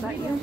za ním.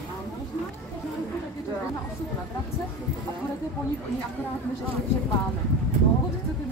To je na 8 na Dravce a je po nich akorát než před vámi. Pokud chcete,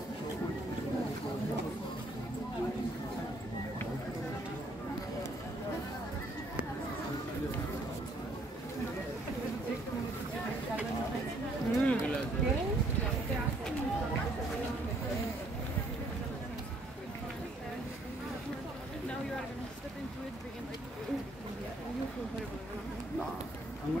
Aspetta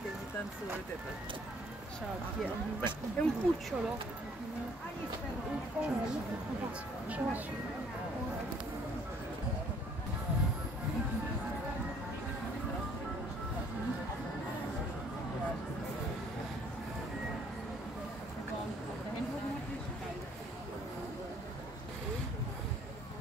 che ogni tanto volete Ciao Piero. È un cucciolo.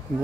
Ты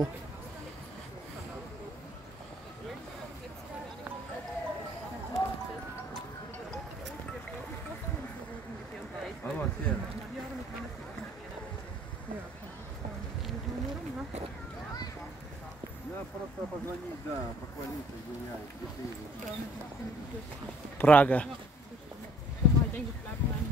Прага.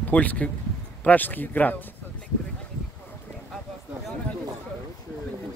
Польский, пражский град. Thank you.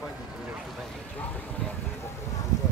Thank you.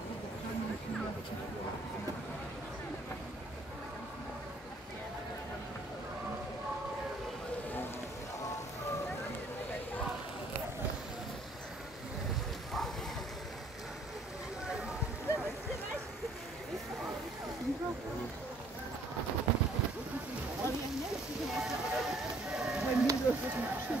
Тем,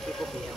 что попутно.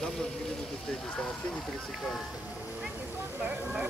Там на две минуты встретились, там вообще не пересекались. там, э,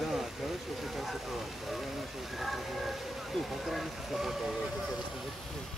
Да, короче, вот такая ситуация. Я начал Tu, comprar nesse sabotão, eu quero fazer isso.